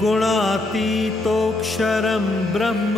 गुणातीतोऽक्षरं ब्रह्म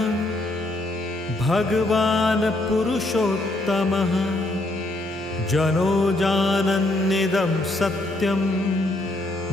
भगवान् पुरुषोत्तमः जनो जानन्निदं सत्यं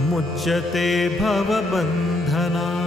मुच्यते भवबन्धना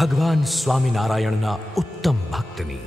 ભગવાન સ્વામિનારાયણના ઉત્તમ ભક્તની.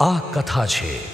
આ કથા છે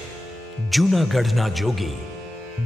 જૂનાગઢના જોગી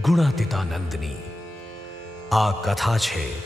ગુણાતીતાનંદની. આ કથા છે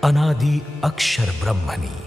અનાદિ અક્ષર બ્રહ્મની.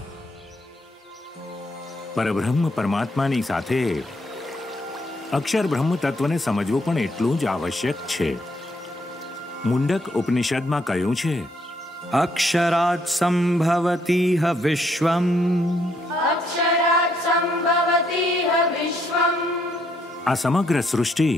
પરબ્રહ્મ પરમાત્માની સાથે અક્ષર બ્રહ્મ તત્વને સમજવું પણ એટલું જ આવશ્યક છે. મુંડક ઉપનિષદમાં કહ્યું છે अक्षरात् सम्भवतीह विश्वम् अक्षरात् सम्भवतीह विश्वम् આ સમગ્ર સૃષ્ટિ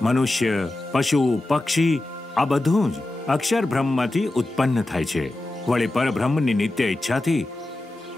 મનુષ્ય પશુ પક્ષી આ બધું જ અક્ષર બ્રહ્મથી ઉત્પન્ન થાય છે વળી પરબ્રહ્મની નિત્ય ઈચ્છાથી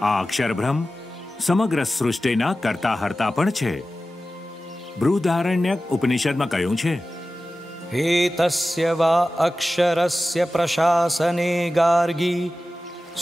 આ અક્ષર બ્રહ્મ સમગ્ર સૃષ્ટિના કરતા હરતા પણ છે બૃહદારણ્યક ઉપનિષદમાં કહ્યું છે एतस्य वा अक्षरस्य प्रशासने गार्गी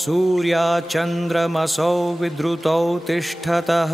सूर्याचन्द्रमसौ विद्रुतौ तिष्ठतः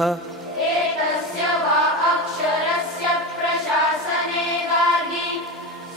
एतस्य वा अक्षरस्य प्रशासने गार्गी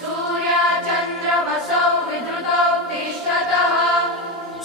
सूर्याचन्द्रमसौ विद्रुतौ तिष्ठतः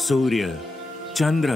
સૂર્ય ચંદ્ર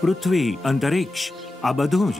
પૃથ્વી અંતરિક્ષ આ બધું જ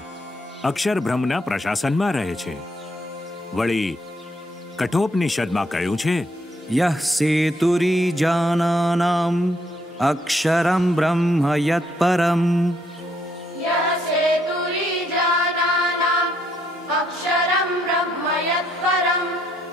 અક્ષર બ્રહ્મના પ્રશાસનમાં રહે છે વળી કઠોપનિષદમાં કહ્યું છે યહ સેતુરી જાનાનામ અક્ષરમ બ્રહ્મ યત પરમ.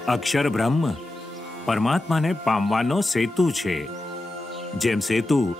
અક્ષર બ્રહ્મ પરમાત્માને પામવાનો સેતુ છે. જેમ સેતુ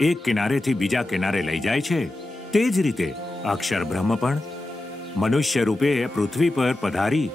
એક કિનારેથી બીજા કિનારે લઈ જાય છે તે જ રીતે અક્ષર બ્રહ્મ પણ મનુષ્ય રૂપે પૃથ્વી પર પધારી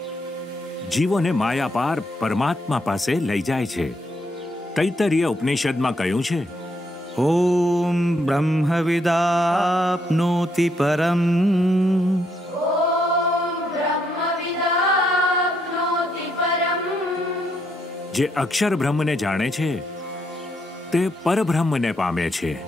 જીવોને માયાપાર પરમાત્મા પાસે લઈ જાય છે. તૈતરીય ઉપનિષદમાં કહ્યું છે ઓમ બ્રહ્મ બ્રહ્મવિદાપ્નોતિ પરમ. જે અક્ષર બ્રહ્મને જાણે છે તે પરબ્રહ્મને પામે છે.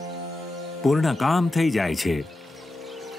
પૂર્ણ કામ થઈ જાય છે.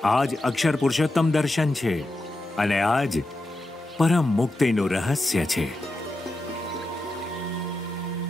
આજ અક્ષર પુરુષોત્તમ દર્શન છે અને આજ પરમ મુક્તિનું રહસ્ય છે.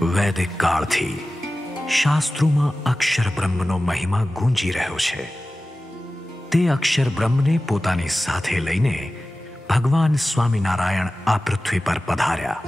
વૈદિક કાળથી શાસ્ત્રોમાં અક્ષર બ્રહ્મનો મહિમા ગુંજી રહ્યો છે. તે અક્ષર બ્રહ્મને પોતાની સાથે લઈને ભગવાન સ્વામિનારાયણ આ પૃથ્વી પર પધાર્યા.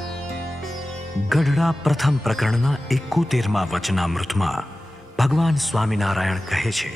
ગઢડા પ્રથમ પ્રકરણના એકોતેરમાં વચનામૃતમાં ભગવાન સ્વામિનારાયણ કહે છે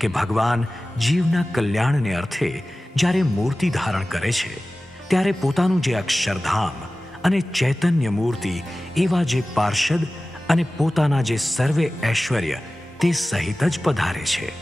કે ભગવાન જીવના કલ્યાણને અર્થે જ્યારે મૂર્તિ ધારણ કરે છે ત્યારે પોતાનું જે અક્ષરધામ અને ચૈતન્ય મૂર્તિ એવા જે પાર્ષદ અને પોતાના જે સર્વે ઐશ્વર્ય તે સહિત જ પધારે છે.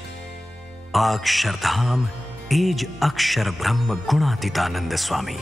આ અક્ષરધામ એ જ અક્ષર બ્રહ્મ ગુણાતીતાનંદ સ્વામી.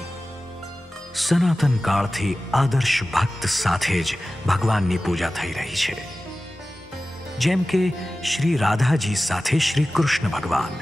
સનાતન કાળથી આદર્શ ભક્ત સાથે જ ભગવાનની પૂજા થઈ રહી છે. જેમ કે શ્રી રાધાજી સાથે શ્રી કૃષ્ણ ભગવાન,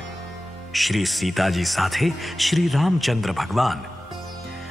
શ્રી સીતાજી સાથે શ્રી રામચંદ્ર ભગવાન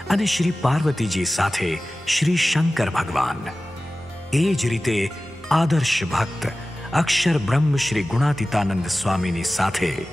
અને શ્રી પાર્વતીજી સાથે શ્રી શંકર ભગવાન. એ જ રીતે આદર્શ ભક્ત અક્ષર બ્રહ્મ શ્રી ગુણાતીતાનંદ સ્વામીની સાથે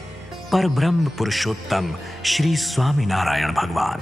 પરબ્રહ્મ પુરુષોત્તમ શ્રી સ્વામિનારાયણ ભગવાન.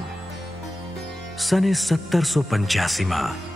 સને સત્તરસો પંચ્યાસીમાં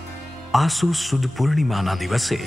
આસુ સુદ પૂર્ણિમાના દિવસે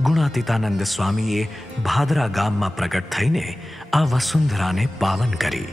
ગુણાતીતાનંદ સ્વામીએ ભાદરા ગામમાં પ્રગટ થઈને આ વસુંધરાને પાવન કરી.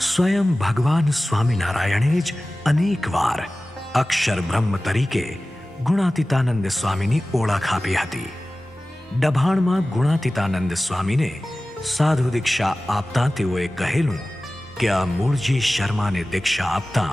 સ્વયં ભગવાન સ્વામિનારાયણે જ અનેક વાર અક્ષર બ્રહ્મ તરીકે ગુણાતીતાનંદ સ્વામીની ઓળખ આપી હતી. ડભાણમાં ગુણાતીતાનંદ સ્વામીને સાધુ દીક્ષા આપતા તેઓએ કહેલું કે આ મૂળજી શર્માને દીક્ષા આપતા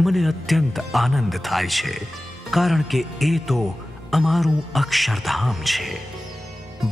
મને અત્યંત આનંદ થાય છે, કારણ કે એ તો અમારું અક્ષરધામ છે.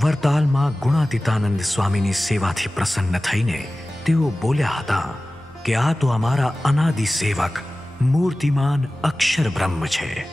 વરતાલમાં ગુણાતીતાનંદ સ્વામીની સેવાથી પ્રસન્ન થઈને તેઓ બોલ્યા હતા કે આ તો અમારા અનાદિ સેવક, મૂર્તિમાન અક્ષર બ્રહ્મ છે.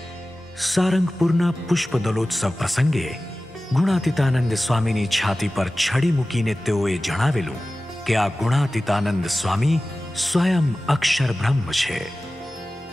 સારંગપુરના પુષ્પ દલોત્સવ પ્રસંગે ગુણાતીતાનંદ સ્વામીની છાતી પર છડી મૂકીને તેઓએ જણાવેલું કે આ ગુણાતીતાનંદ સ્વામી સ્વયં અક્ષર બ્રહ્મ છે.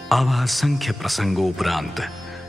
આવા અસંખ્ય પ્રસંગો ઉપરાંત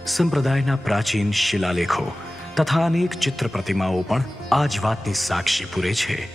સંપ્રદાયના પ્રાચીન શિલાલેખો તથા અનેક ચિત્ર પ્રતિમાઓ પણ આ જ વાતની સાક્ષી પૂરે છે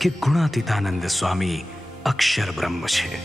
કે ગુણાતીતાનંદ સ્વામી અક્ષર બ્રહ્મ છે.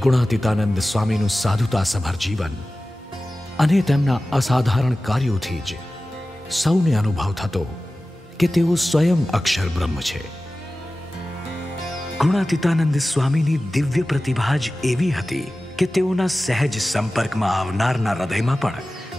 ગુણાતીતાનંદ સ્વામીનું સાધુતાસભર જીવન અને તેમના અસાધારણ કાર્યોથી જ સૌને અનુભવ થતો કે તેઓ સ્વયં અક્ષર બ્રહ્મ છે. ગુણાતીતાનંદ સ્વામીની દિવ્ય પ્રતિભા જ એવી હતી કે તેઓના સહેજ સંપર્કમાં આવનારના હૃદયમાં પણ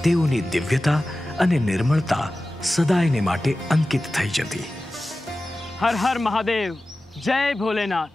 તેઓની દિવ્યતા અને નિર્મળતા સદાયને માટે અંકિત થઈ જતી. હર હર મહાદેવ. જય ભોલેનાથ.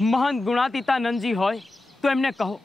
મહંત ગુણાતીતાનંદજી હોય તો એમને કહો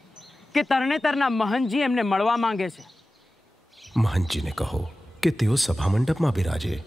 કે તરણેતરના મહંતજી એમને મળવા માંગે છે. મહંતજીને કહો કે તેઓ સભામંડપમાં બિરાજે.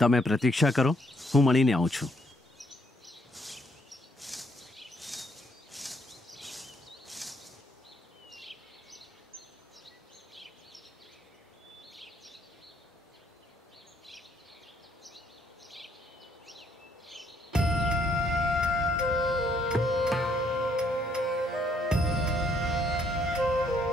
તમે પ્રતીક્ષા કરો હું મળીને આવું છું.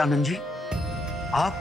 ગુણાતીતાનંદજી આપ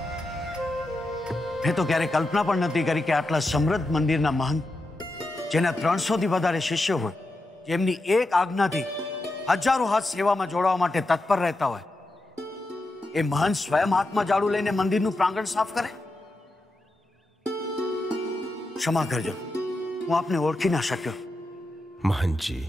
મેં તો ક્યારે કલ્પના પણ નથી કરી કે આટલા સમૃદ્ધ મંદિરના મહંત જેના ત્રણસોથી વધારે શિષ્યો હોય જેમની એક આજ્ઞાથી હજારો હાથ સેવામાં જોડાવા માટે તત્પર રહેતા હોય એ મહંત સ્વયં હાથમાં ઝાડુ લઈને મંદિરનું પ્રાંગણ સાફ કરે ક્ષમા કરજો હું આપને ઓળખી ના શક્યો મહંતજી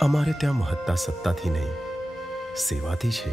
અમારે ત્યાં મહત્તા સત્તાથી નહીં સેવાથી છે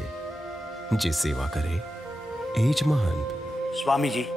જે સેવા કરે એ જ મહંત સ્વામીજી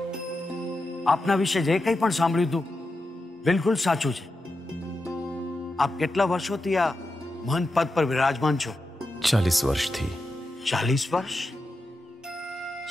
આપના વિશે જે કંઈ પણ સાંભળ્યું હતું બિલકુલ સાચું છે આપ કેટલા વર્ષોથી આ મહંત પદ પર વિરાજમાન છો ચાલીસ વર્ષથી ચાલીસ વર્ષ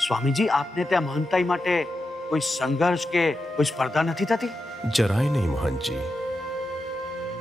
સ્વામીજી આપને ત્યાં મહંતાઈ માટે કોઈ સંઘર્ષ કે કોઈ સ્પર્ધા નથી થતી જરાય નહીં મહંતજી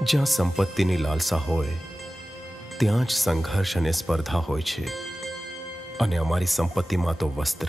જ્યાં સંપત્તિની લાલસા હોય ત્યાં જ સંઘર્ષ અને સ્પર્ધા હોય છે. અને અમારી સંપત્તિમાં તો વસ્ત્ર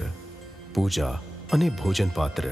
પૂજા અને ભોજન પાત્ર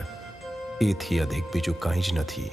એથી અધિક બીજું કાંઈ જ નથી.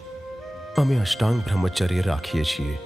અમે અષ્ટાંગ બ્રહ્મચર્ય રાખીએ છીએ.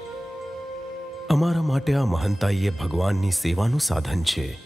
અમારા માટે આ મહાનતાઈ એ ભગવાનની સેવાનું સાધન છે.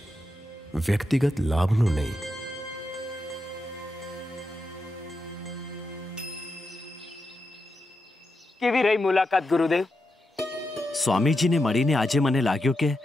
વ્યક્તિગત લાભનું નહીં. કેવી રહી મુલાકાત ગુરુદેવ? સ્વામીજીને મળીને આજે મને લાગ્યું કે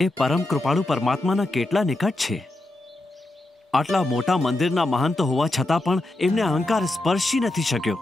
એ પરમ કૃપાળુ પરમાત્માના કેટલા નિકટ છે. આટલા મોટા મંદિરના મહંત હોવા છતાં પણ એમને અહંકાર સ્પર્શી નથી શક્યો.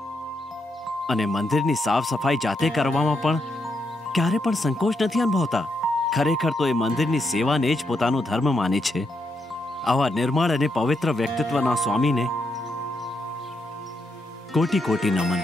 અને મંદિરની સાફ સફાઈ જાતે કરવામાં પણ ક્યારે પણ સંકોચ નથી અનુભવતા. ખરેખર તો એ મંદિરની સેવાને જ પોતાનો ધર્મ માને છે. આવા નિર્મળ અને પવિત્ર વ્યક્તિત્વના સ્વામીને કોટી કોટી નમન.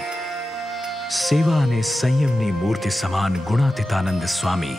સેવા અને સંયમની મૂર્તિ સમાન ગુણાતીતાનંદ સ્વામી,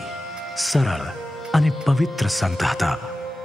સરળ અને પવિત્ર સંત હતા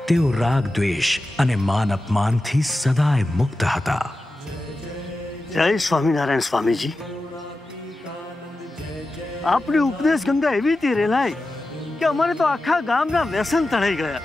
તેઓ રાગ, દ્વેષ અને માન અપમાનથી સદાય મુક્ત હતા. જય સ્વામિનારાયણ સ્વામીજી. આપણી ઉપદેશ ગંગા એવી રીતે રેલાય કે અમારે તો આખા ગામના વ્યસન તણાઈ ગયા.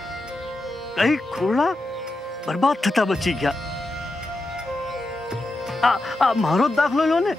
કઈ ખોરડા બરબાદ થતા બચી ગયા. આ આ મારો દાખલો લો ને.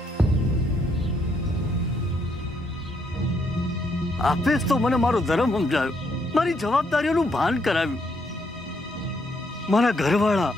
આપે તો મને મારો ધર્મ સમજાવ્યો મારી જવાબદારીઓનું ભાન કરાવ્યું. મારા ઘરવાળા,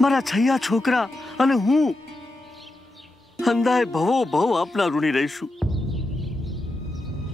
મારા છૈયા છોકરા અને હું હંદાય ભવો ભવ આપના ઋણી રહીશું.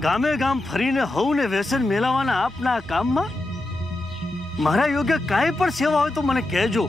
ગામે ગામ ફરીને હવને વ્યસન મેળવવાના આપના કામમાં મારા યોગ્ય કાંઈ પણ સેવા હોય તો મને કહેજો.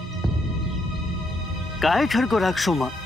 કાંઈ ઠડકો રાખશો માં.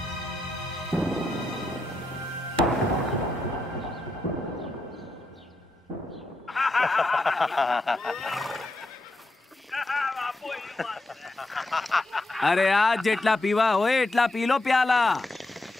અરે આ જેટલા પીવા હોય એટલા પી લો પ્યાલા.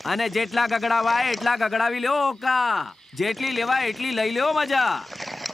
અને જેટલા ગગડાવાય એટલા ગગડાવી લ્યો ઓકા. જેટલી લેવાય એટલી લઈ લ્યો મજા.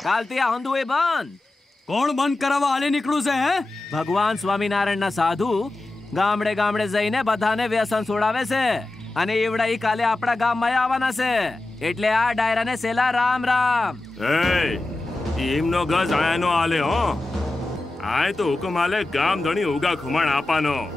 કાલથી આ હંધુએ બંધ. કોણ બંધ કરાવવા હાલે નીકળું છે હે? ભગવાન સ્વામિનારાયણના સાધુ ગામડે ગામડે જઈને બધાને વ્યસન છોડાવે છે. અને એવડા ઈ કાલે આપણા ગામમાં આવવાના છે. એટલે આ ડાયરાને સેલા રામ રામ. એ એમનો ગજ આયાનો આલે, હો. આય તો હુકમ આલે ગામ ધણી ઉગા ખુમાણ આપાનો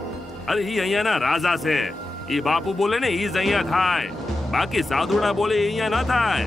અરે, ઈ અહીંયાના રાજા છે. ઈ બાપુ બોલે ને, ઈ જ અહીંયા થાય. બાકી સાધુડા બોલે, ઈ અહીંયા ના થાય.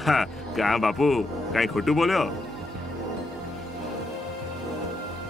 કા બાપુ, કઈ ખોટું બોલ્યો?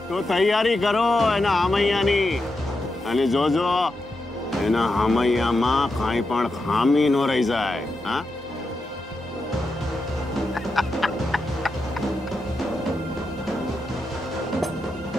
તો તૈયારી કરો એના હામૈયાની. અને જોજો, એના હામૈયામાં કાંઈ પણ ખામી ન રહી જાય, હા?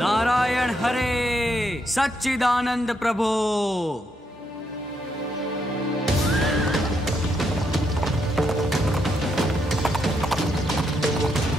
नारायण हरे सच्चिदानंद प्रभो।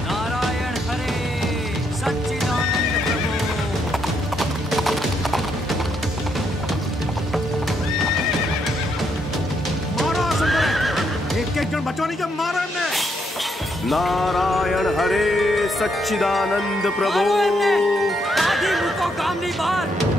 नारायण हरे सच्चिदानंद प्रभो। एक एक जन बचो नहीं तो जब नारायण हरे सच्चिदानंद प्रभो। ગામની બહાર.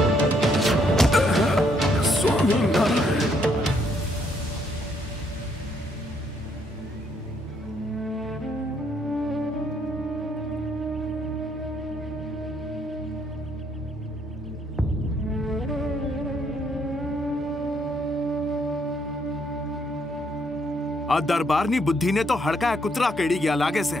આ દરબારની બુદ્ધિને તો હડકાયા કૂતરા કેડી ગયા લાગે છે.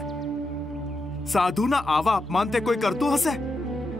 સાધુના આવા અપમાન તે કોઈ કરતું હશે?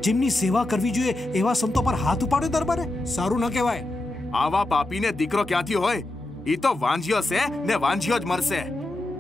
જેમની સેવા કરવી જોઈએ એવા સંતો પર હાથ ઉપાડ્યો દરબારે? સારું ન કહેવાય. આવા પાપીને દીકરો ક્યાંથી હોય? એ તો વાંજ્યો છે ને વાંજ્યો જ મરશે.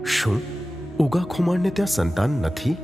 શું? ઉગા ખુમાણને ત્યાં સંતાન નથી?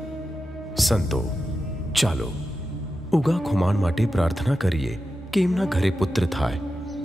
સંતો ચાલો ઉગા ખુમાણ માટે પ્રાર્થના કરીએ કે એમના ઘરે પુત્ર થાય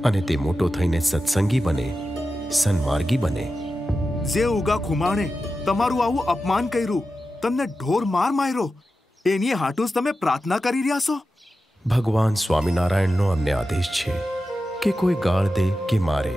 અને તે મોટો થઈને સત્સંગી બને સન્માર્ગી બને. જે ઉગા ખુમાણે તમારું આવું અપમાન કર્યું, તમને ઢોર માર માર્યો, એની હાટુસ તમે પ્રાર્થના કરી રહ્યા છો? ભગવાન સ્વામિનારાયણનો અમને આદેશ છે કે કોઈ ગાળ દે કે મારે,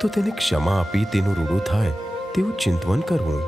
તો તેને ક્ષમા આપી તેનું રૂડું થાય તેવું ચિંતવન કરવું.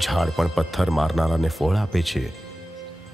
ઝાડ પણ પથ્થર મારનારાને ફળ આપે છે,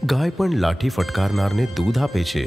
ગાય પણ લાઠી ફટકારનારને દૂધ આપે છે,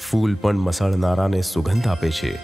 ફૂલ પણ મસળનારાને સુગંધ આપે છે.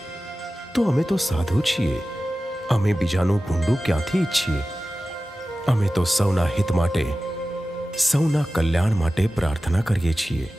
તો અમે તો સાધુ છીએ. અમે બીજાનું ભૂંડું ક્યાંથી ઈચ્છીએ? અમે તો સૌના હિત માટે, સૌના કલ્યાણ માટે પ્રાર્થના કરીએ છીએ.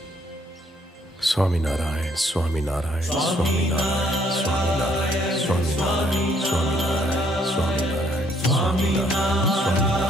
સ્વામિનારાયણ સ્વામિનારાયણ સ્વામિનારાયણ સ્વામિનારાયણ સ્વામિનારાયણ સ્વામિનારાયણ સ્વામિનારાયણ સ્વામિનારાયણ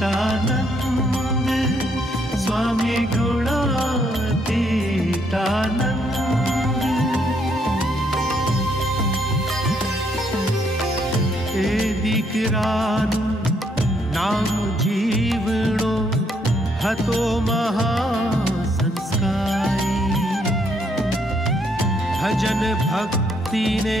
भजन भक्ति ने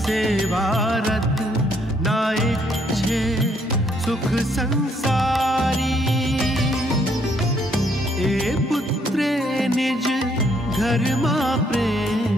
सेवारत ना इच्छे सुख संसारी। ए पुत्रे निज घर माँ प्रेम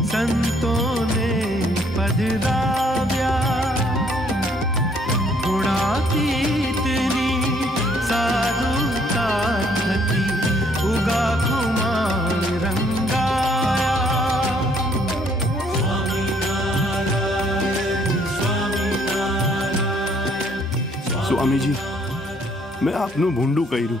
મેં આપનું ભૂંડું કર્યું.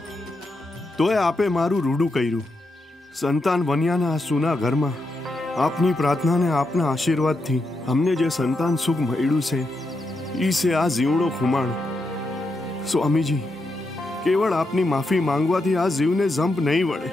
તોય આપે મારું રૂડું કર્યું. સંતાન બન્યાના આ સુના ઘરમાં, આપની પ્રાર્થનાને આપના આશીર્વાદથી અમને જે સંતાન સુખ મળ્યું છે, ઈ છે આ જીવડો ખુમાણ. સ્વામીજી, કેવળ આપની માફી માંગવાથી આ જીવને જંપ નહીં વળે.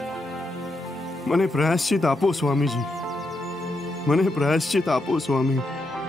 મને પ્રયાશ્ચિત આપો સ્વામીજી. મને પ્રયાશ્ચિત આપો સ્વામી.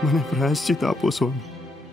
મને પ્રયાશ્ચિત આપો સ્વામી.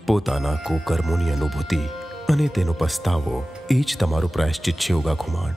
પોતાના કુકર્મોની અનુભૂતિ અને તેનો પસ્તાવો એ જ તમારું પ્રાયશ્ચિત છે, ઉગા ખુમાણ.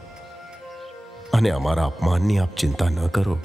અને અમારા અપમાનની આપ ચિંતા ન કરો.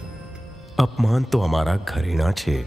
અપમાન તો અમારા ઘરેણા છે.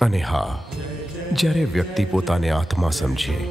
અને હા, જ્યારે વ્યક્તિ પોતાને આત્મા સમજે,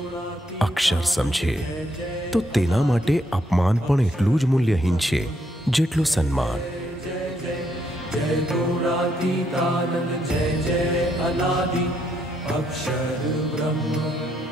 અક્ષર સમજે, તો તેના માટે અપમાન પણ એટલું જ મૂલ્યહીન છે, જેટલું સન્માન. અક્ષર બ્રહ્મ.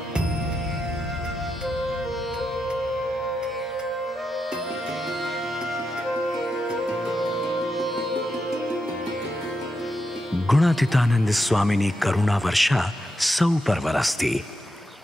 ગુણાતીતાનંદ સ્વામીની કરુણા વર્ષા સૌ પર વરસતી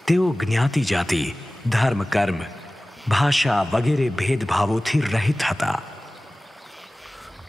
તેઓ જ્ઞાતિ જાતિ ધર્મ કર્મ ભાષા વગેરે ભેદભાવોથી રહિત હતા.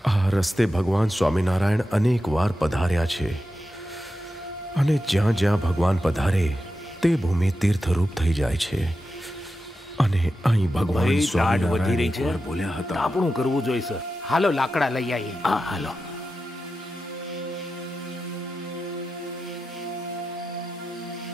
આ રસ્તે ભગવાન સ્વામિનારાયણ અનેક વાર પધાર્યા છે. અને જ્યાં જ્યાં ભગવાન પધારે તે ભૂમિ તીર્થરૂપ થઈ જાય છે. અને અહીં ભગવાન સ્વામિનારાયણ છે. બોલ્યા હતા આપણું કરવું જોઈએ સર. હાલો લાકડા લઈ આવીએ. હા હાલો.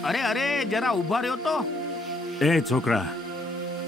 અરે અરે જરા ઊભા રહ્યો તો. એ છોકરા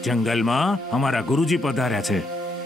જંગલમાં અમારા ગુરુજી પધાર્યા છે.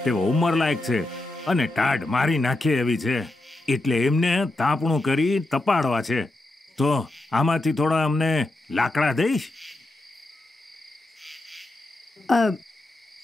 તેઓ ઉંમરલાયક છે અને ટાઢ મારી નાખે એવી છે. એટલે એમને તાપણું કરી તપાડવા છે. તો આમાંથી થોડા અમને લાકડા દઈશ?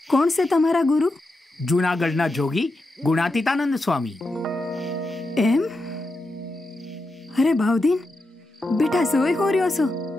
કોણ છે તમારા ગુરુ? જૂનાગઢના જોગી ગુણાતીતાનંદ સ્વામી. એમ? અરે ભાવદીન બેટા સોય હો રહ્યો છો?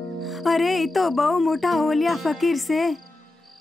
અરે તો બહુ મોટા ઓલિયા ફકીર છે.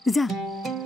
જા,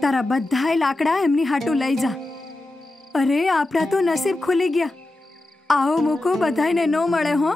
તારા બધાય લાકડા એમની હાટું લઈ જા. અરે, આપણા તો નસીબ ખુલી ગયા. આવો મોકો બધાને ન મળે, હો.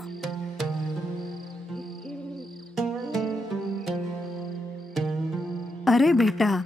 અરે, બેટા,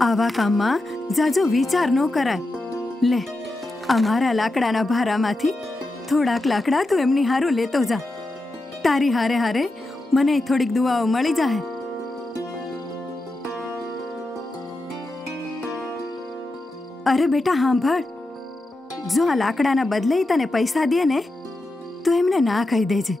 આવા કામમાં જાજો વિચાર ન કરાય. લે, અમારા લાકડાના ભારામાંથી થોડાક લાકડા તું એમની હારું લેતો જા. તારી હારે હારે મને થોડીક દુઆઓ મળી જાય અરે બેટા સાંભળ જો આ લાકડાના બદલે તને પૈસા દે ને, તો એમને ના કહી દેજે.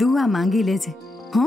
દુઆ માંગી લેજે, હો?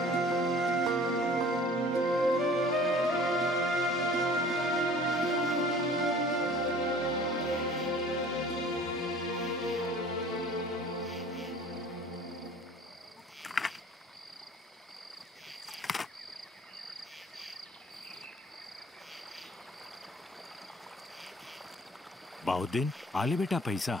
બાઉદ્દીન આલે બેટા પૈસા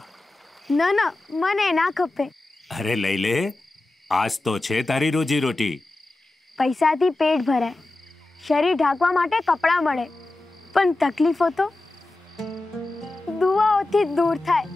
ના ના મને ના ખપે અરે લઈ લે આજ તો છે તારી રોજી રોટી પૈસાથી પેટ ભરાય શરીર ઢાંકવા માટે કપડાં મળે પણ તકલીફો તો દુવાઓથી જ દૂર થાય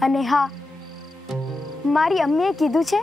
અને હા મારી અમ્મીએ કીધું છે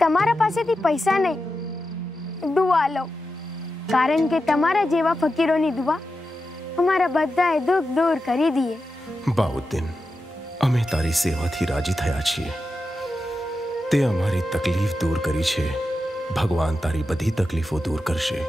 તમારા પાસેથી પૈસા નહીં દુઆ લો. કારણ કે તમારા જેવા ફકીરોની દુઆ અમારા બધાએ દુઃખ દૂર કરી દીએ. બાઉદ્દીન, અમે તારી સેવાથી રાજી થયા છીએ. તે અમારી તકલીફ દૂર કરી છે. ભગવાન તારી બધી તકલીફો દૂર કરશે.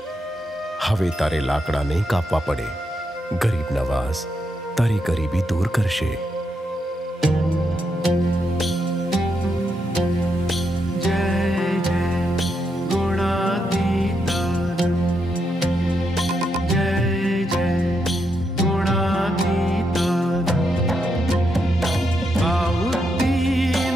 હવે તારે લાકડા નહીં કાપવા પડે. ગરીબ નવાઝ, તારી ગરીબી દૂર કરશે.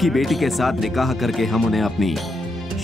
हम आपकी बेटी के साथ निकाह करके हम उन्हें अपनी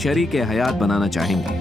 शरीक हयात बनाना चाहेंगे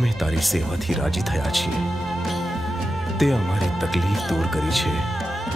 અમે તારી સેવાથી રાજી થયા છીએ. તે અમારી તકલીફ દૂર કરી છે.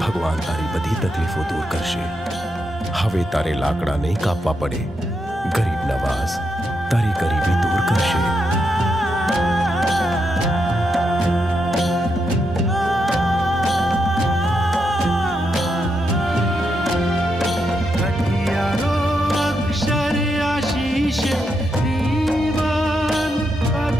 ભગવાન તારી બધી તકલીફો દૂર કરશે. હવે તારે લાકડા નહીં કાપવા પડે. ગરીબ નવાઝ, તારી ગરીબી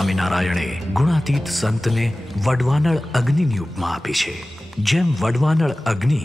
સ્વામિનારાયણે ગુણાતીત સંતને વડવાનળ અગ્નિની ઉપમા આપી છે. જેમ વડવાનળ અગ્નિ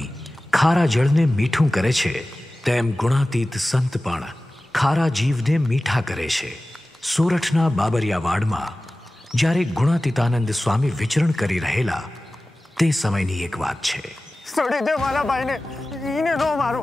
ખારા જળને મીઠું કરે છે તેમ ગુણાતીત સંત પણ ખારા જીવને મીઠા કરે છે. સોરઠના બાબરિયાવાડમાં જ્યારે ગુણાતીતાનંદ સ્વામી વિચરણ કરી રહેલા તે સમયની એક વાત છે. છોડી દે મારા ભાઈને એને નો મારો.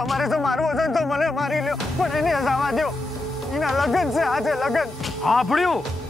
તમારે તો મારું હશે તો મને મારી લ્યો પણ એને જવા દો એના લગન છે આજે લગન. સાંભળ્યું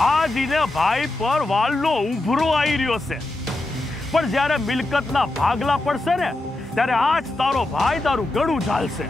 આ દીને ભાઈ પર વાલનો ઉભરો આવી રહ્યો છે પણ જ્યારે મિલકતના ભાગલા પડશે ને ત્યારે આજ તારો ભાઈ તારું ગળું ઝાલશે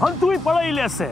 હંતુય પડાઈ લેશે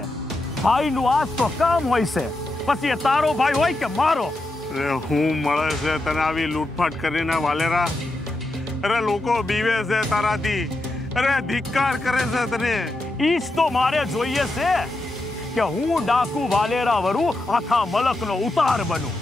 ભાઈનું આજ તો કામ હોય છે પછી એ તારો ભાઈ હોય કે મારો અરે હું મળે છે તને આવી લૂંટફાટ કરીને વાલેરા અરે લોકો બીવે છે તારાથી અરે ધિક્કાર કરે છે તને ઈજ તો મારે જોઈએ છે કે હું ડાકુ વાલેરા વરુ આખા મલકનો ઉતાર બનું.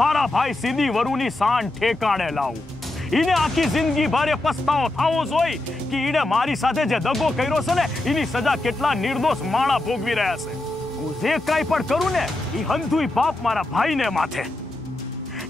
મારા ભાઈ સીધી વરુની શાન ઠેકાણે લાવું. ઈને આખી જિંદગી ભારે પસ્તાવો થાવો જોઈ કે ઈને મારી સાથે જે દગો કર્યો છે ને, એની સજા કેટલા નિર્દોષ માણા ભોગવી રહ્યા છે. હું જે કાંઈ પણ કરું ને એ હંધુય પાપ મારા ભાઈને માથે.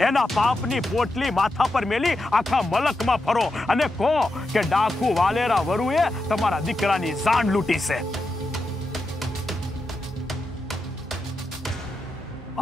એના પાપની પોટલી માથા પર મેલી આખા મલકમાં ફરો અને કહો કે ડાકુ વાલેરા વરુએ તમારા દીકરાની જાન લૂંટી છે.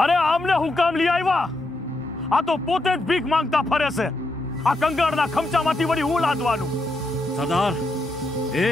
અરે આમને હું કામ લઈ આવ્યા? આ તો પોતે જ ભીખ માંગતા ફરે છે. આ કંગાળના ખમચામાંથી વળી હું લાદવાનું? સરદાર એ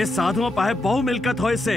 એ સાધુઓ પાસે બહુ મિલકત હોય છે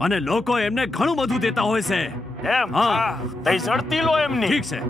અને લોકો એમને ઘણું બધું દેતા હોય છે. એમ? હા. તઈ સડતી લો એમની. ઠીક છે.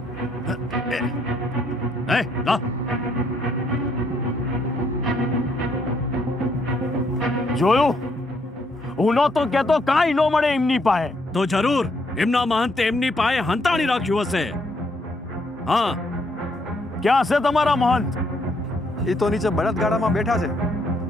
એ લા જોયું? હું નહોતો કેતો કાંઈ ન મળે એમની પાસે. તો જરૂર. એમના મહંતે એમની પાસે હંતાણી રાખ્યું હશે. હા. ક્યાં છે તમારા મહંત એ તો નીચે બળદગાડામાં બેઠા છે.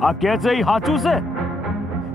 આ કે છે એ સાચું છે?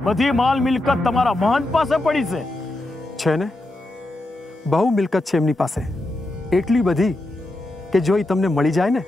બધી માલ મિલકત તમારા મહંત પાસે પડી છે. છે ને? બહુ મિલકત છે એમની પાસે. એટલી બધી કે જો એ તમને મળી જાય ને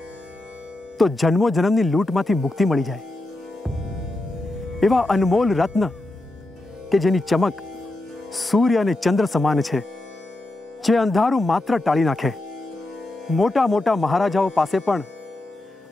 તો જન્મો જન્મની લૂંટમાંથી મુક્તિ મળી જાય. એવા અનમોલ રત્ન કે જેની ચમક સૂર્ય અને ચંદ્ર સમાન છે. જે અંધારું માત્ર ટાળી નાખે. મોટા મોટા મહારાજાઓ પાસે પણ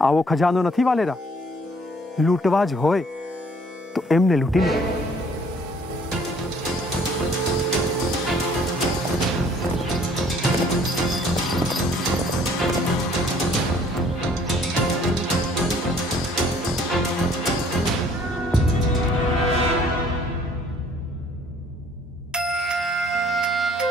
આવો ખજાનો નથી વાલેરા. લૂંટવા જ હોય તો એમને લૂંટી લે.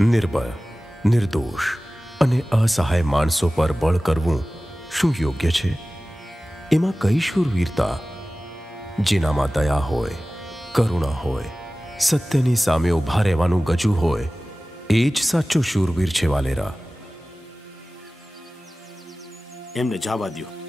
નિર્ભય, નિર્દોષ અને અસહાય માણસો પર બળ કરવું શું યોગ્ય છે? એમાં કઈ શૂરવીરતા જેનામાં દયા હોય, કરુણા હોય, સત્યની સામે ઊભા રહેવાનું ગજુ હોય, એ જ સાચો શૂરવીર છે વાલેરા. એમને જવા દો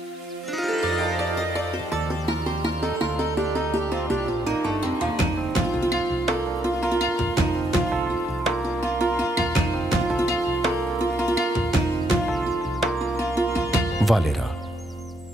વાલેરા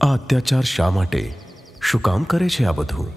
આ અત્યાચાર શા માટે? શું કામ કરે છે આ બધું?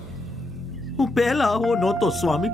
હું પહેલા આવો નહોતો સ્વામી.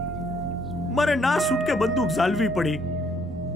મારે ના છૂટકે બંદૂક ઝાલવી પડી.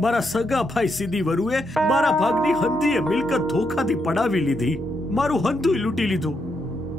મારા સગા ભાઈ સીધી વરુએ મારા ભાગની હંધીએ મિલકત ધોખાથી પડાવી લીધી. મારું હંધુય લૂંટી લીધું.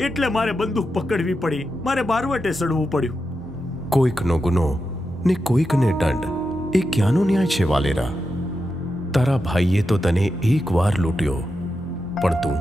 એટલે મારે બંદૂક પકડવી પડી. મારે બારવટે સડવું પડ્યું. કોઈકનો ગુનો ને કોઈકને દંડ એ ક્યાંનો ન્યાય છે વાલેરા? તારા ભાઈએ તો તને એક વાર લૂંટ્યો. પણ તું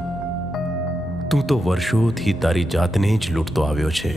તું તો વર્ષોથી તારી જાતને જ લૂંટતો આવ્યો છે.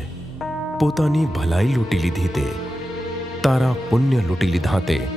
પોતાની ભલાઈ લૂંટી લીધી તે. તારા પુણ્ય લૂંટી લીધા તે.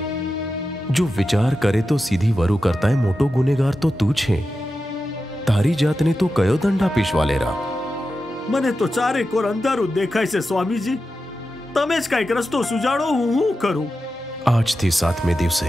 જો વિચાર કરે તો સીધી વરુ કરતાંય મોટો ગુનેગાર તો તું છે. તારી જાતને તો કયો દંડ આપીશ વાલેરા? મને તો ચારે કોર અંધારું દેખાય છે સ્વામીજી. તમે જ કાંઈક રસ્તો સુજાડો હું શું કરું? આજથી સાતમે દિવસે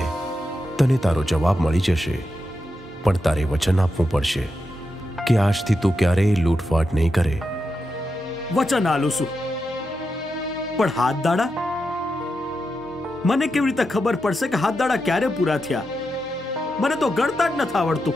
તને તારો જવાબ મળી જશે. પણ તારે વચન આપવું પડશે કે આજથી તું ક્યારેય લૂંટફાટ નહીં કરે. વચન આલું છું. પણ હાથ દાડા? મને કેવી રીતે ખબર પડશે કે હાથ દાડા ક્યારે પૂરા થયા? મને તો ગણતા જ નથી આવડતું.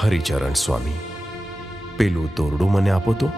હરિચરણ સ્વામી પેલું તોરડું મને આપો તો?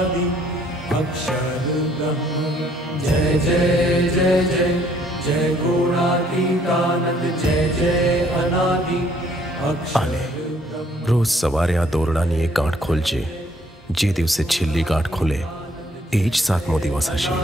अनादि अक्षर ब्रह्म जय जय जय जय जय गुणातीतानंद जय जय अनादि આને રોજ સવારે આ દોરડાની એક ગાંઠ ખોલજે જે દિવસે છેલ્લી ગાંઠ ખોલે એ જ સાતમો દિવસ હશે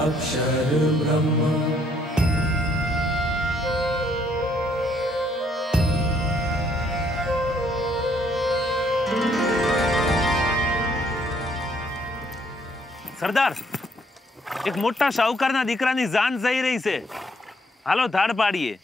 अक्षर ब्रह्म સરદાર, એક મોટા શાહુકારના દીકરાની જાન જઈ રહી છે. હાલો, ધાડ પાડીએ.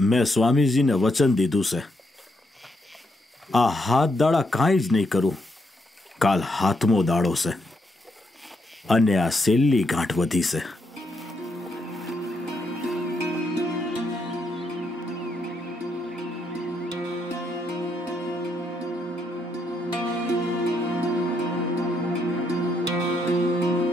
મેં સ્વામીજીને વચન દીધું છે. આ હાથ દાડા કાંઈ જ નહીં કરું. કાલ હાથમો દાડો છે. અને આ સેલ્લી ગાંઠ વધી છે.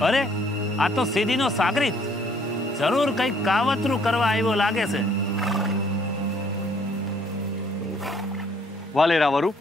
અરે, આ તો સીધીનો સાગરીત. જરૂર કંઈક કાવતરું કરવા આવ્યો લાગે છે. વાલેરા વરુ,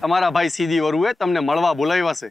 તમારા ભાઈ સીધી વરુએ તમને મળવા બોલાવ્યા છે.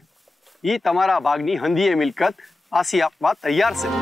ઈ તમારા ભાગની હંધીએ મિલકત આસી આપવા તૈયાર છે.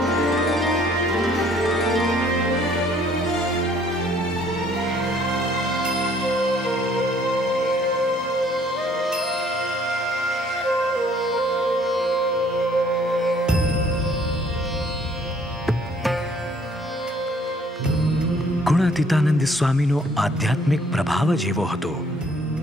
ગુણાતીતાનંદ સ્વામીનો આધ્યાત્મિક પ્રભાવ જ એવો હતો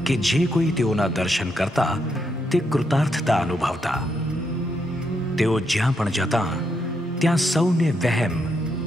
કે જે કોઈ તેઓના દર્શન કરતા તે કૃતાર્થતા અનુભવતા. તેઓ જ્યાં પણ જતા, ત્યાં સૌને વહેમ,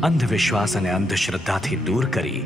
અંધવિશ્વાસ અને અંધશ્રદ્ધાથી દૂર કરી,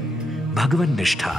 ભગવન નિષ્ઠા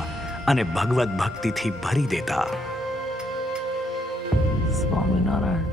અને ભગવત ભક્તિથી ભરી દેતા. સ્વામિનારાયણ.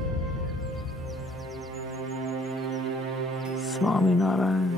સ્વામિનારાયણ.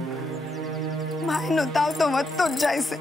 ભાઈનો તાવ તો વધતો જ જાય છે.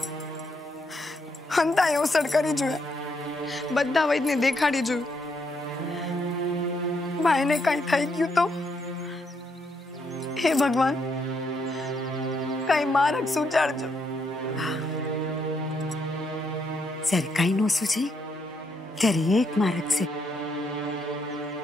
હંતાએ અવસર કરી જોયા બધા વૈદને દેખાડી જોયું માયને કઈ થઈ ગયું તો? હે ભગવાન, કઈ મારક સુચાડજો. જ્યારે કાંઈ નો સૂચે ત્યારે એક માર્ગ છે.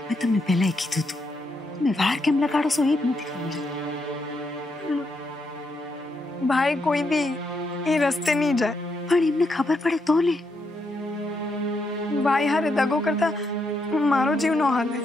મેં તમને પહેલાં કીધું હતું. તમે વાર કેમ લગાડો છો એ જ નથી ખબર. ભાઈ કોઈ દી એ રસ્તે નહીં જાય. પણ એમને ખબર પડે તો ને. ભાઈ હારે દગો કરતા મારો જીવ નો હાલે.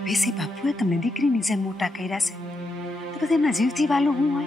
અભિષી બાપુએ તમને દીકરીની જેમ મોટા કર્યા છે. તો પછી એમના જીવથી વાલું હું હોય?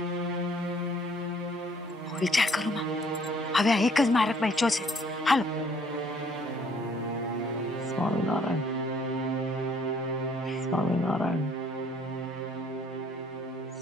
હું વિચાર કરું માં. હવે આ એક જ મારક બચ્યો છે. હાલો. સ્વામિનારાયણ. સ્વામિનારાયણ.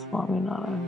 સ્વામિનારાયણ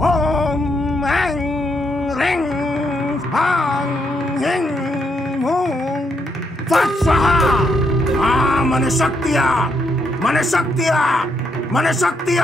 ઓમ એંગ રિંગ સ્પાંગ હિંગ હું સ્વાહા આ મને શક્તિ આ મને શક્તિ આ મને શક્તિ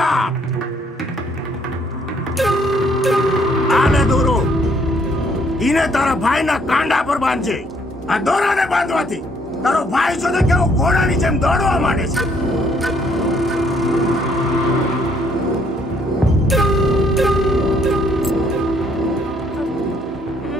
આને દોરો ઈને તારા ભાઈના કાંડા પર બાંધજે આ દોરાને બાંધવાથી તારો ભાઈ તો કેવો ઘોડાની જેમ દોડવા માંડે છે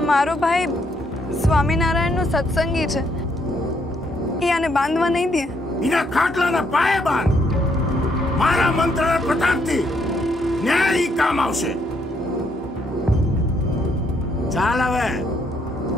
મારો ભાઈ સ્વામિનારાયણનો સત્સંગી છે. એ આને બાંધવા નહીં દે. એના ખાટલાના પાયે બાંધ. મારા મંત્રના પ્રતાપથી ન્યાય કામ આવશે. ચાલ હવે.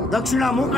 દક્ષિણા મૂક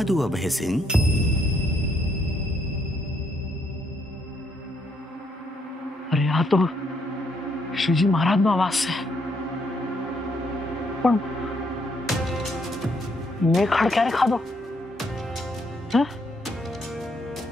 ખડખાદું અભયસિંહ અરે આ તો શ્રીજી મહારાજનો અવાજ છે પણ મેં ખડ ક્યારે ખાધો હે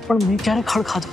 પણ મેં ક્યારે ખડ ખાધો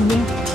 મેં બેન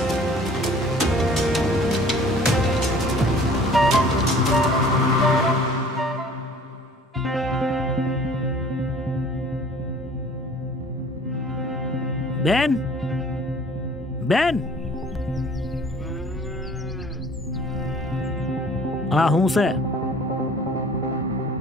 છે.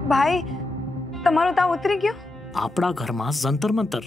ભાઈ તમારો તાવ ઉતરી ગયો? આપણા ઘરમાં જંતર મંતર.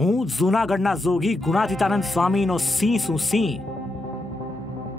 હું જૂનાગઢના જોગી ગુણાતીતાનંદ સ્વામીનો સિંહ છું સિંહ.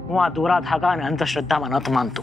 હું આ દોરા ધાગા અને અંધશ્રદ્ધામાં નથી માનતો.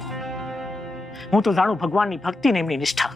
હું તો જાણું ભગવાનની ભક્તિ ને એમની નિષ્ઠા.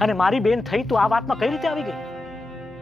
અને મારી બેન થઈ તો આ વાતમાં કઈ રીતે આવી ગઈ?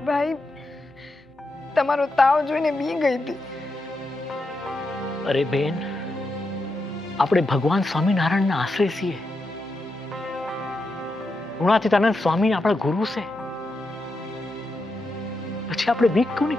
ભાઈ તમારો તાવ જોઈને બી ગઈ હતી. અરે બેન આપણે ભગવાન સ્વામિનારાયણના આશ્રય છીએ. ગુણાતીતાનંદ સ્વામી આપણા ગુરુ છે. પછી આપણે બીક કોની?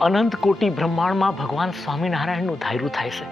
અનંત કોટી બ્રહ્માંડમાં ભગવાન સ્વામિનારાયણનું ધાયરું થાય છે.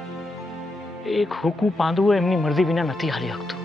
એક હુકુ પાંદડું એમની મરજી વિના નથી હાલી શકતું.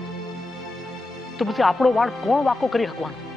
તો પછી આપણો વાળ કોણ વાકો કરી શકવાનો?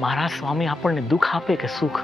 મારા સ્વામી આપણને દુઃખ આપે કે સુખ?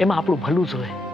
એમાં આપણું ભલું જોઈએ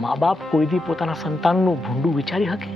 મા બાપ કોઈ દી પોતાના સંતાનનું ભૂંડું વિચારી શકે?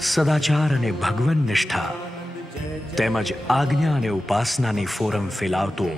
સદાચાર અને ભગવન નિષ્ઠા તેમજ આજ્ઞા અને ઉપાસનાની ફોરમ ફેલાવતો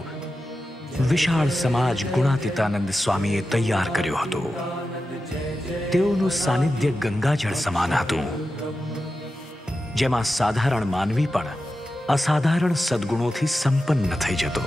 વિશાળ સમાજ ગુણાતીતાનંદ સ્વામીએ તૈયાર કર્યો હતો. તેઓનું સાનિધ્ય ગંગાજળ સમાન હતું. જેમાં સાધારણ માનવી પણ અસાધારણ સદગુણોથી સંપન્ન થઈ જતો.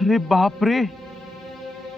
અરે બાપ રે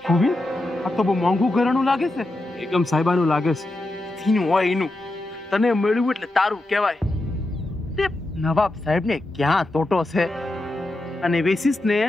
ગોવિંદ આ તો બહુ મોંઘું ઘરેણું લાગે છે એકમ સાહેબાનું લાગે છે થીનું હોય એનું તને મળ્યું એટલે તારું કહેવાય તે નવાબ સાહેબને ક્યાં તોટો છે અને વેસીસ ને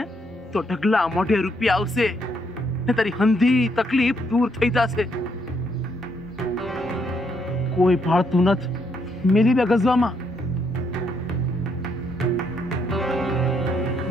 તો ઢગલા મોઢે રૂપિયા આવશે ને તારી હંધી તકલીફ દૂર થઈ જશે કોઈ ભાળતું નથી મેરી બે ગજવામાં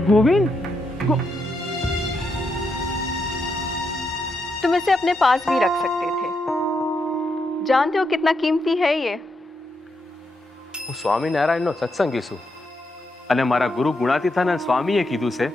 ગોવિંદ ગો तुम इसे अपने पास भी रख सकते थे जानते हो कितना कीमती है ये હું સ્વામિનારાયણનો સત્સંગી છું અને મારા ગુરુ ગુણાતીતાનંદ સ્વામીએ કીધું છે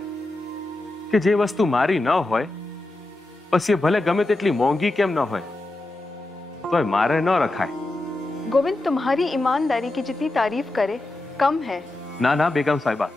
કે જે વસ્તુ મારી ન હોય પછી એ ભલે ગમે તેટલી મોંઘી કેમ ન હોય તોય મારે ન રખાય गोविंद तुम्हारी ईमानदारी की जितनी तारीफ करे कम है ના ના બેગમ સાહેબા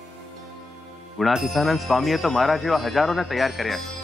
ગુણાતીતાનંદ સ્વામીએ તો મારા જેવા હજારોને તૈયાર કર્યા છે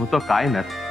હું તો કાંઈ નથી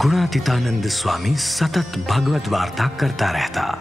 ગુણાતીતાનંદ સ્વામી સતત ભગવત વાર્તા કરતા રહેતા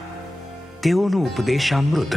તેઓનું ઉપદેશામૃત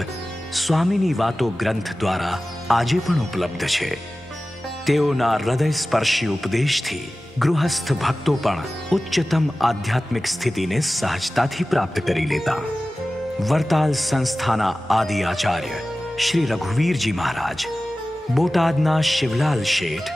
સ્વામીની વાતો ગ્રંથ દ્વારા આજે પણ ઉપલબ્ધ છે તેઓના હૃદયસ્પર્શી ઉપદેશથી ગૃહસ્થ ભક્તો પણ ઉચ્ચતમ આધ્યાત્મિક સ્થિતિને સહજતાથી પ્રાપ્ત કરી લેતા વરતાલ સંસ્થાના આદિ આચાર્ય શ્રી રઘુવીરજી મહારાજ બોટાદના શિવલાલ શેઠ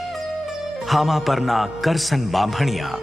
હામાપરના કરસન બાંભણિયા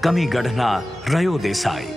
કમીગઢના રયો દેસાઈ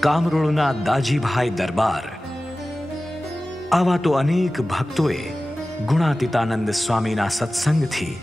કામરોળના દાજીભાઈ દરબાર આવા તો અનેક ભક્તોએ ગુણાતીતાનંદ સ્વામીના સત્સંગથી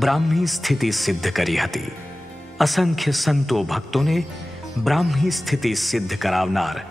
બ્રાહ્મી સ્થિતિ સિદ્ધ કરી હતી અસંખ્ય સંતો ભક્તોને બ્રાહ્મી સ્થિતિ સિદ્ધ કરાવનાર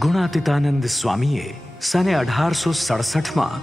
ગુણાતીતાનંદ સ્વામીએ સને અઢારસો સડસઠમાં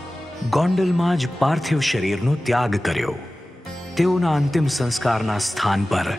ગોંડલમાં જ પાર્થિવ શરીરનો ત્યાગ કર્યો. તેઓના અંતિમ સંસ્કારના સ્થાન પર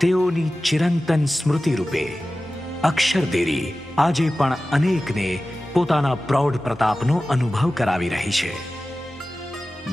તેઓની ચિરંતન સ્મૃતિ રૂપે અક્ષરદેરી આજે પણ અનેકને પોતાના પ્રૌઢ પ્રતાપનો અનુભવ કરાવી રહી છે.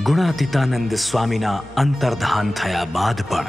ગુણાતીતાનંદ સ્વામીના અંતર્ધાન થયા બાદ પણ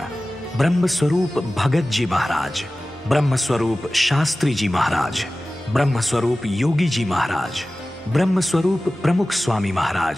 બ્રહ્મ સ્વરૂપ ભગતજી મહારાજ બ્રહ્મ સ્વરૂપ શાસ્ત્રીજી મહારાજ બ્રહ્મ સ્વરૂપ યોગીજી મહારાજ બ્રહ્મ સ્વરૂપ પ્રમુખ સ્વામી મહારાજ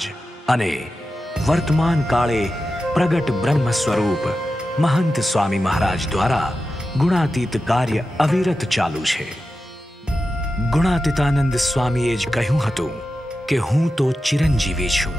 અને વર્તમાન કાળે પ્રગટ બ્રહ્મ સ્વરૂપ મહંત સ્વામી મહારાજ દ્વારા ગુણાતીત કાર્ય અવિરત ચાલુ છે. ગુણાતીતાનંદ સ્વામીએ જ કહ્યું હતું કે હું તો ચિરંજીવી છું.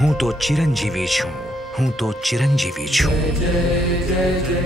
હું તો ચિરંજીવી છું. હું તો ચિરંજીવી છું. જય જય જય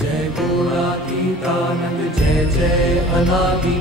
જય ગુણાતીતાનંદ, જય જય અનાદિ.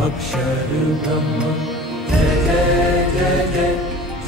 અક્ષર બ્રહ્મ जय जय जय जय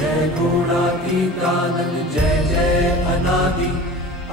जय गुणातीतानंद जय जय अनादि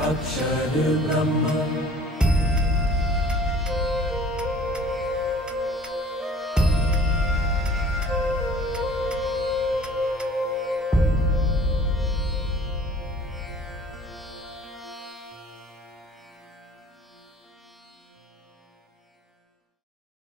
अक्षर ब्रह्म